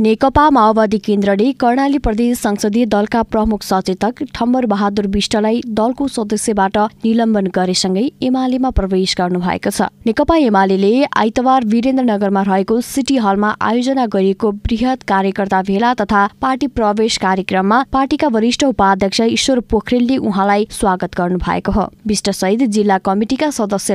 नेकपा माओवादी केन्द्रले कर्णाली प्रदेश संसदीय दलका प्रमुख सचेतक ठम्बर बहादुर विष्टलाई दलको सदस्यबाट निलम्बन गरेसँगै एमालेमा प्रवेश गर्नुभएको छ। नेकपा एमाले आइतबार वीरेन्द्रनगरमा रहेको सिटी हलमा आयोजना गरिएको वृहत कार्यकर्ता भेला तथा पार्टी प्रवेश कार्यक्रममा पार्टीका वरिष्ठ उपाध्यक्ष ईश्वर पोखरेलले उहाँलाई स्वागत गर्नुभएको हो। विष्टसहित जिल्ला कमिटिका सदस्य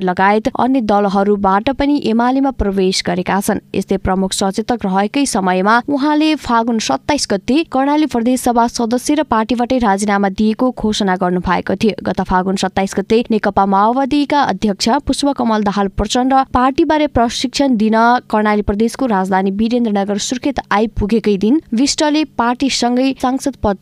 लगायत अन्य दलहरूबाट पनि एमालेमा प्रवेश गरेका छन्। यस्तै प्रमुख सचेतक रहेकै समयमा उहाँले फागुन सत्ताइस गते कर्णाली प्रदेश सभा सदस्य र पार्टीबाटै राजीनामा दिएको घोषणा गर्नु भएको थियो। गत फागुन सत्ताइस गते नेकपा माओवादीका अध्यक्ष पुष्पकमल दाहाल प्रचण्ड पार्टीबारे प्रशिक्षण दिन कर्णाली प्रदेशको राजधानी वीरेन्द्रनगर सुर्खेत आइपुगेकै दिन विष्टले पार्टीसँगै सांसद पद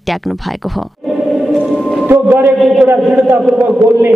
त्याग्नु भएको हो। त्यो गरेको कुरा दृढतापूर्वक बोल्ने।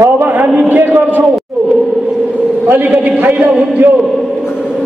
अब हामी के गर्छौँ? अलिकति फाइदा हुन्थ्यो।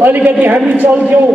अलिकति हामी चल्थ्यौँ।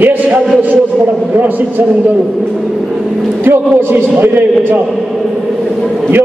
यस खालको सोचबाट ग्रसित छन् उनीहरू। त्यो कोसिस भइरहेको छ। यो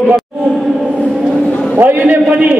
अहिले पनि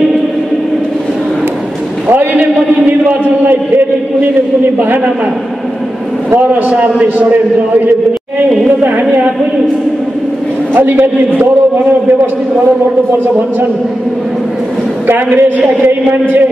अहिले पनि निर्वाचनलाई फेरि कुनै न कुनै बाहनामा कर सार्ने षड्यन्त्र अहिले पनि हुन त हामी आफै अलिकति डह्रो भनेर व्यवस्थित भएर लड्नुपर्छ भन्छन्। काङ्ग्रेसका केही मान्छे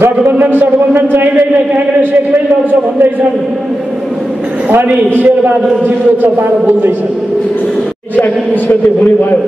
गठबन्धन सठबन्धन चाहिँदैन काङ्ग्रेस एक्लै लड्छ भन्दैछन्। अनि शेरबहादुर जिब्रो चपाएर बोल्दैछन्। वैशाखी बिस गते हुने भयो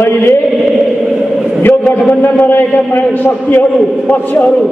अहिले यो गठबन्धनमा रहेका शक्तिहरू पक्षहरू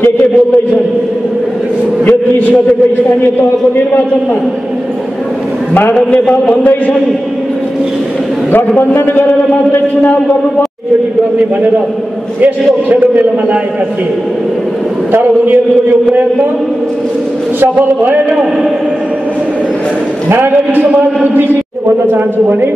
के के बोल्दैछन्? यो तिस गतेको स्थानीय तहको निर्वाचनमा माधव नेपाल भन्दैछन् गठबन्धन गरेर मात्रै चुनाव गर्नुपर्ने गर्ने भनेर यस्तो खेलोमेलोमा लागेका थिए। तर उनीहरूको यो प्रयत्न सफल भएन। नागरिक समाज बुद्धिजीवी भन्न चाहन्छु भने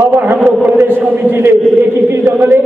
अब हाम्रो प्रदेश कमिटीले एकीकृत ढङ्गले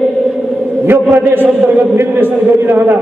यो प्रदेश अन्तर्गत निर्देशन गरिरहँदा